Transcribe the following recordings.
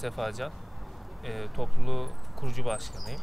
Sefacan. E, topluluğu kurucu başkanıyım.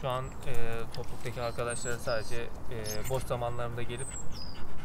Şu an e, topluluktaki arkadaşlara sadece e, boş zamanlarımda gelip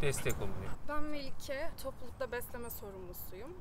destek oluyor. Ben Melike, toplulukta besleme sorumlusuyum.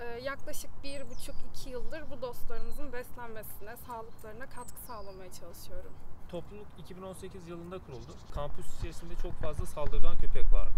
Ee, yaklaşık bir buçuk iki yıldır bu dostlarımızın beslenmesine, sağlıklarına katkı sağlamaya çalışıyorum. Topluluk 2018 yılında kuruldu. Kampüs içerisinde çok fazla saldırgan köpek vardı.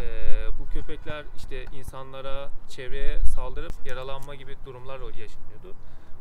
Ee, bu köpekler işte insanlara, çevreye saldırıp yaralanma gibi durumlar yaşanıyordu.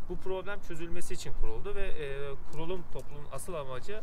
Bu problem çözülmesi için kuruldu ve e, kurulum topluluğun asıl amacı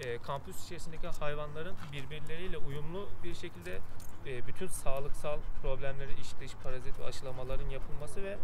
e, kampüs içerisindeki hayvanların birbirleriyle uyumlu bir şekilde e, bütün sağlıksal problemleri, iç dış parazit ve aşılamaların yapılması ve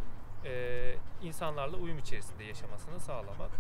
e, insanlarla uyum içerisinde yaşamasını sağlamak.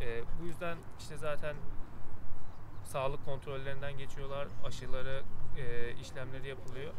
E, bu yüzden işte zaten sağlık kontrollerinden geçiyorlar, aşıları, e, işlemleri yapılıyor.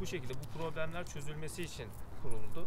Bu şekilde bu problemler çözülmesi için kuruldu.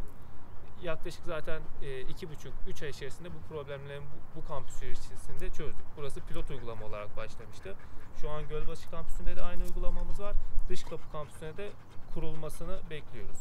Yaklaşık zaten e, iki buçuk, üç ay içerisinde bu problemlerin bu, bu kampüs içerisinde çözdük. Burası pilot uygulama olarak başlamıştı. Şu an Gölbaşı kampüsünde de aynı uygulamamız var. Dış kapı kampüsüne de kurulmasını bekliyoruz.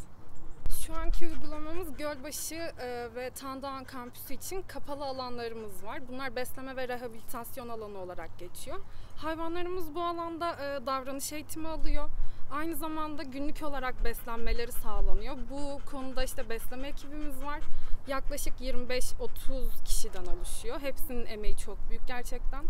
Şu anki uygulamamız Gölbaşı e, ve Tandoğan kampüsü için kapalı alanlarımız var. Bunlar besleme ve rehabilitasyon alanı olarak geçiyor. Hayvanlarımız bu alanda e, davranış eğitimi alıyor. Aynı zamanda günlük olarak beslenmeleri sağlanıyor. Bu konuda işte besleme ekibimiz var. Yaklaşık 25-30 kişiden oluşuyor. Hepsinin emeği çok büyük gerçekten.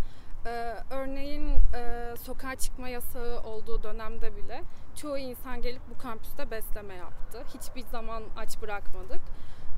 Ee, örneğin e, sokağa çıkma yasağı olduğu dönemde bile çoğu insan gelip bu kampüste besleme yaptı. Hiçbir zaman aç bırakmadık.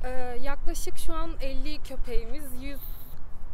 Ee, yaklaşık şu an 50 köpeğimiz, 100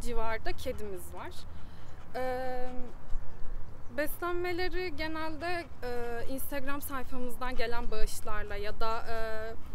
civarda kedimiz var. Ee, beslenmeleri genelde e, Instagram sayfamızdan gelen bağışlarla ya da e,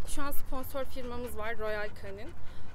şu an sponsor firmamız var Royal Canin.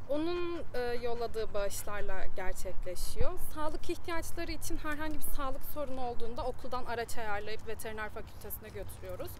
Onun e, yolladığı bağışlarla gerçekleşiyor. Sağlık ihtiyaçları için herhangi bir sağlık sorunu olduğunda okuldan araç ayarlayıp veteriner fakültesine götürüyoruz.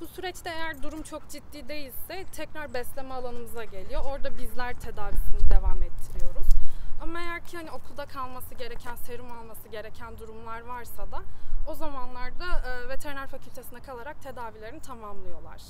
Bu süreçte eğer durum çok ciddi değilse tekrar besleme alanımıza geliyor. Orada bizler tedavisini devam ettiriyoruz. Ama eğer ki hani okulda kalması gereken, serum alması gereken durumlar varsa da o zamanlarda e, veteriner fakültesine kalarak tedavilerini tamamlıyorlar.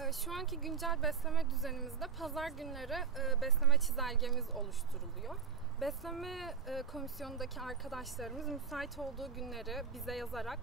E, şu anki güncel besleme düzenimizde pazar günleri e, besleme çizelgemiz oluşturuluyor. Besleme e, komisyonundaki arkadaşlarımız müsait olduğu günleri bize yazarak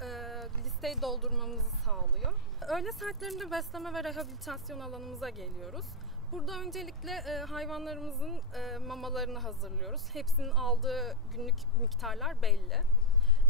e, listeyi doldurmamızı sağlıyor. Öğle saatlerinde besleme ve rehabilitasyon alanımıza geliyoruz. Burada öncelikle hayvanlarımızın mamalarını hazırlıyoruz. Hepsinin aldığı günlük miktarlar belli.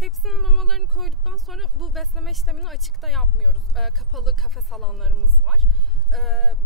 Hepsinin mamalarını koyduktan sonra bu besleme işlemini açıkta yapmıyoruz. E, kapalı kafes alanlarımız var. E,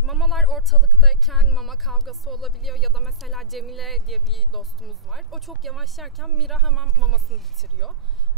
mamalar ortalıktayken mama kavgası olabiliyor ya da mesela Cemile diye bir dostumuz var. O çok yavaş yerken Mira hemen mamasını bitiriyor.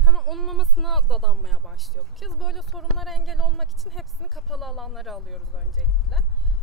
Hemen onun mamasına dadanmaya başlıyor bu kez. Böyle sorunlara engel olmak için hepsini kapalı alanlara alıyoruz öncelikle.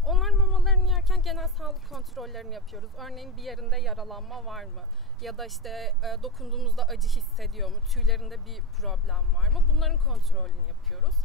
Onlar mamalarını yerken genel sağlık kontrollerini yapıyoruz. Örneğin bir yerinde yaralanma var mı? Ya da işte e, dokunduğumuzda acı hissediyor mu? Tüylerinde bir problem var mı? Bunların kontrolünü yapıyoruz.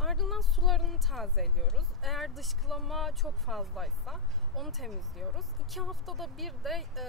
Ardından sularını tazeliyoruz. Eğer dışkılama çok fazlaysa onu temizliyoruz. İki haftada bir de e,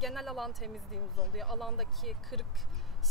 genel alan temizliğimiz oluyor. Alandaki kırık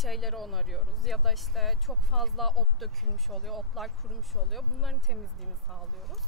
şeyleri onarıyoruz. Ya da işte çok fazla ot dökülmüş oluyor, otlar kurumuş oluyor. Bunların temizliğini sağlıyoruz.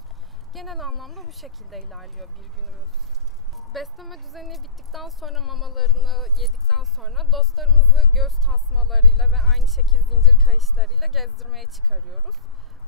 Genel anlamda bu şekilde ilerliyor bir günümüz. Besleme düzeni bittikten sonra mamalarını yedikten sonra dostlarımızı göz tasmalarıyla ve aynı şekilde zincir kayışlarıyla gezdirmeye çıkarıyoruz.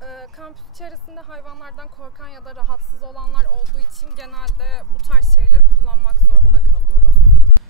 Ee, kampüs içerisinde hayvanlardan korkan ya da rahatsız olanlar olduğu için genelde bu tarz şeyleri kullanmak zorunda kalıyoruz.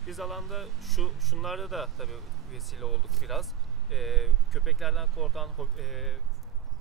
Biz alanda şu şunlarda da tabii vesile olduk biraz. Ee, köpeklerden korkan, e,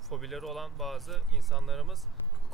fobileri olan bazı insanlarımız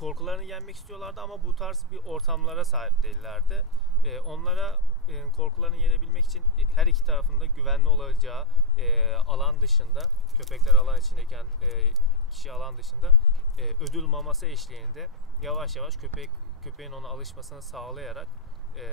korkularını yenmek istiyorlardı ama bu tarz bir ortamlara sahip değillerdi. Ee, onlara e, korkularını yenebilmek için her iki tarafında güvenli olacağı e, alan dışında, köpekler alan içindeyken e, kişi alan dışında e, ödül maması eşliğinde yavaş yavaş köpek köpeğin ona alışmasını sağlayarak e,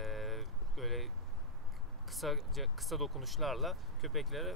böyle kısaca kısa dokunuşlarla köpeklere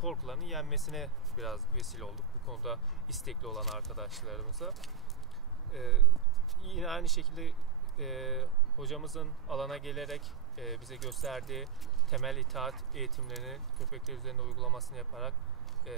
korkularını yenmesine biraz vesile olduk. Bu konuda istekli olan arkadaşlarımıza. Ee, yine aynı şekilde e, hocamızın alana gelerek e, bize gösterdiği temel itaat eğitimlerini köpekler üzerinde uygulamasını yaparak e,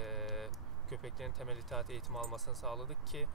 köpeklerin temel itaat eğitimi almasını sağladık ki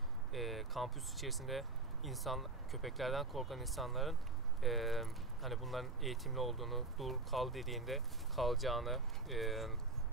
kampüs içerisinde insan köpeklerden korkan insanların e, hani bunların eğitimli olduğunu, dur kal dediğinde kalacağını e,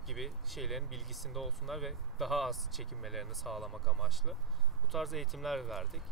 gibi şeylerin bilgisinde olsunlar ve daha az çekinmelerini sağlamak amaçlı bu tarz eğitimler verdik.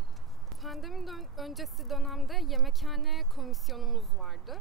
Pandemi dön- öncesi dönemde yemekhane komisyonumuz vardı.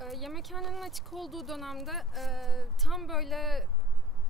Ee, yemekhanenin açık olduğu dönemde e, tam böyle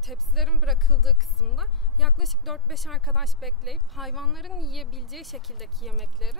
tepsilerin bırakıldığı kısımda yaklaşık 4-5 arkadaş bekleyip hayvanların yiyebileceği şekildeki yemekleri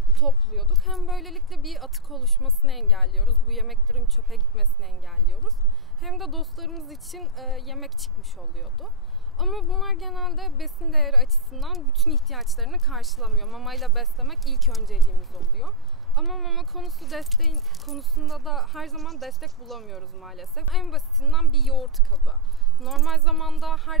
topluyorduk. Hem böylelikle bir atık oluşmasını engelliyoruz. Bu yemeklerin çöpe gitmesini engelliyoruz. Hem de dostlarımız için e, yemek çıkmış oluyordu. Ama bunlar genelde besin değeri açısından bütün ihtiyaçlarını karşılamıyor. Mamayla beslemek ilk önceliğimiz oluyor. Ama mama konusu desteğin konusunda da her zaman destek bulamıyoruz maalesef. En basitinden bir yoğurt kabı. Normal zamanda her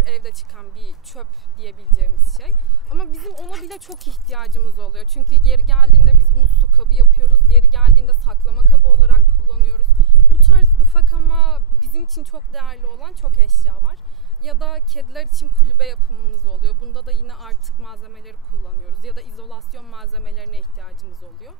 evde çıkan bir çöp diyebileceğimiz şey. Ama bizim ona bile çok ihtiyacımız oluyor. Çünkü yeri geldiğinde biz bunu su kabı yapıyoruz. Yeri geldiğinde saklama kabı olarak kullanıyoruz. Bu tarz ufak ama bizim için çok değerli olan çok eşya var. Ya da kediler için kulübe yapımımız oluyor. Bunda da yine artık malzemeleri kullanıyoruz. Ya da izolasyon malzemelerine ihtiyacımız oluyor.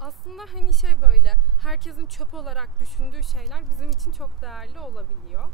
Aslında hani şey böyle herkesin çöp olarak düşündüğü şeyler bizim için çok değerli olabiliyor.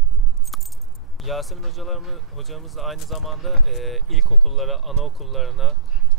Yasemin hocalarımız, hocamız da aynı zamanda e, ilkokullara, anaokullarına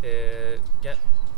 e,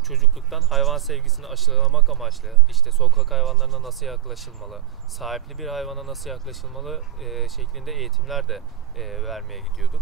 çocukluktan hayvan sevgisini aşılamak amaçlı işte sokak hayvanlarına nasıl yaklaşılmalı, sahipli bir hayvana nasıl yaklaşılmalı e, şeklinde eğitimler de e, vermeye gidiyorduk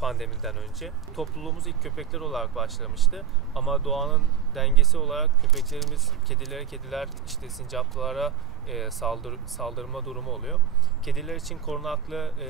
pandemiden önce. Topluluğumuz ilk köpekler olarak başlamıştı ama doğanın dengesi olarak köpeklerimiz kedilere kediler işte sincaplara e, saldır, saldırma durumu oluyor. Kediler için korunaklı e,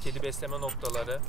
kedi besleme noktaları,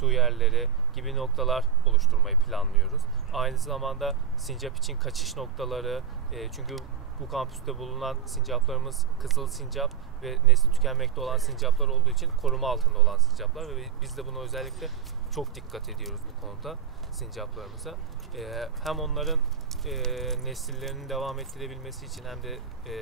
su yerleri gibi noktalar oluşturmayı planlıyoruz. Aynı zamanda sincap için kaçış noktaları, e, çünkü bu kampüste bulunan sincaplarımız kızıl sincap ve nesli tükenmekte olan sincaplar olduğu için koruma altında olan sincaplar ve biz de buna özellikle çok dikkat ediyoruz bu konuda sincaplarımıza. E, hem onların e, nesillerinin devam ettirebilmesi için hem de e,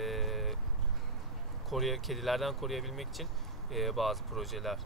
koruya, kedilerden koruyabilmek için e, bazı projeler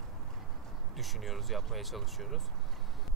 düşünüyoruz, yapmaya çalışıyoruz.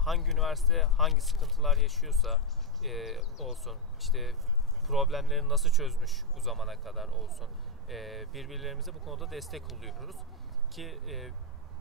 Hangi üniversite hangi sıkıntılar yaşıyorsa e, olsun, işte problemleri nasıl çözmüş bu zamana kadar olsun, e, birbirlerimize bu konuda destek oluyoruz ki e,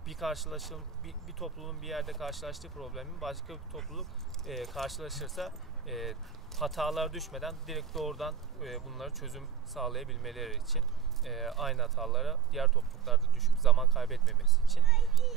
bir karşılaşım, bir, bir topluluğun bir yerde karşılaştığı problemin başka bir topluluk e, karşılaşırsa e, hatalar düşmeden direkt doğrudan e, bunları çözüm sağlayabilmeleri için e, aynı hatalara diğer topluluklarda düşüp zaman kaybetmemesi için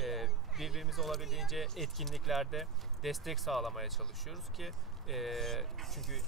e, birbirimize olabildiğince etkinliklerde destek sağlamaya çalışıyoruz ki e, çünkü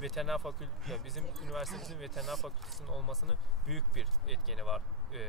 veteriner fakülte bizim üniversitemizin veteriner fakültesinin olmasının büyük bir etkeni var. E,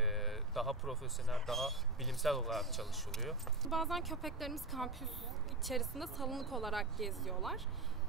daha profesyonel, daha bilimsel olarak çalışılıyor. Bazen köpeklerimiz kampüs içerisinde salınık olarak geziyorlar.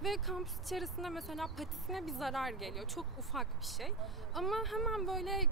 Ve kampüs içerisinde mesela patisine bir zarar geliyor. Çok ufak bir şey. Ama hemen böyle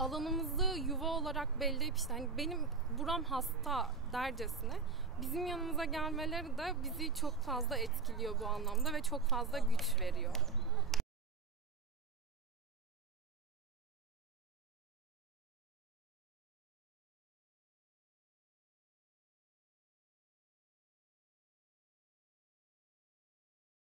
alanımızı yuva olarak belleyip işte hani benim buram hasta dercesine bizim yanımıza gelmeleri de bizi çok fazla etkiliyor bu anlamda ve çok fazla güç veriyor.